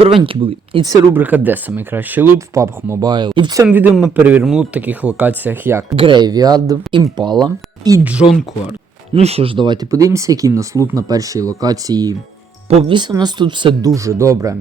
Здоровенькі були. І це рубрика Де саме кращий лут в PUBG Mobile. І в цьому відео ми перевіримо лут в таких локаціях, як Graveyard, Impala і John Cord. Ну що ж, давайте подивимося, який в нас лут на першій локації. По у нас тут все дуже добре.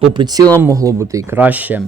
По прицілам могло бути і краще.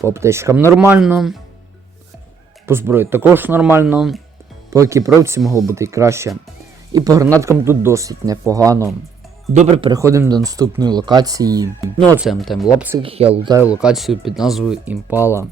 По аптечкам нормально. По зброї також нормально. По екіпровці могло бути і краще. І по гранаткам тут досить непогано. Добре, переходимо до наступної локації. Ну а це МТМ Лапсик, я лутаю локацію під назвою Імпала.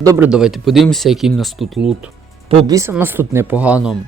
Добре, давайте подивимося, який в нас тут лут. По обвісам в нас тут непогано.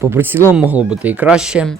По прицілам могло бути і краще.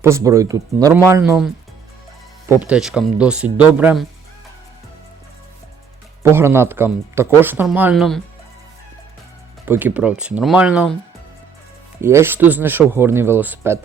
По зброї тут нормально. По аптечкам досить добре. По гранаткам також нормально. По екіпровці нормально. І я ще тут знайшов горний велосипед.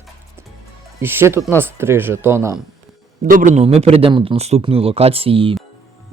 І ще тут у нас три жетона. Добре, ну ми перейдемо до наступної локації.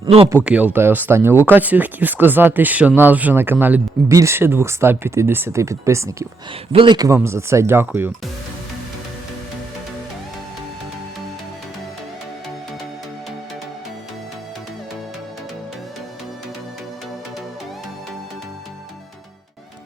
Ну а поки я останню локацію, хотів сказати, що нас вже на каналі більше 250 підписників. Велике вам за це дякую.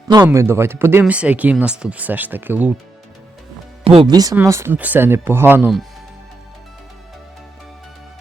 Ну а ми давайте подивимося, який в нас тут все ж таки лут. По обвісам у нас тут все непогано.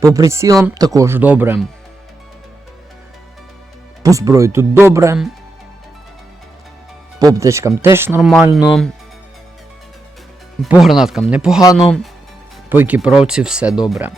По прицілам також добре. По зброї тут добре. По аптечкам теж нормально. По гранаткам непогано. По екіпровці все добре.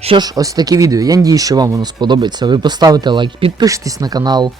Що ж, ось таке відео. Я надію, що вам воно сподобається. Ви поставите лайк, підпишитесь на канал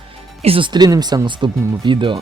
і зустрінемося в наступному відео.